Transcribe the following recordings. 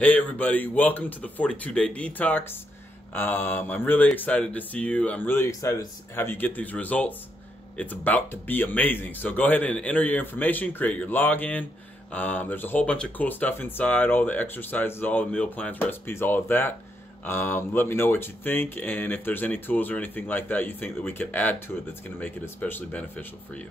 Hey everybody, welcome to the 42 day detox. Um, I'm really excited to see you. I'm really excited to have you get these results. It's about to be amazing. So go ahead and enter your information, create your login. Um, there's a whole bunch of cool stuff inside, all the exercises, all the meal plans, recipes, all of that. Um, let me know what you think and if there's any tools or anything like that you think that we could add to it that's going to make it especially beneficial for you.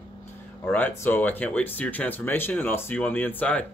All right, so I can't wait to see your transformation and I'll see you on the inside.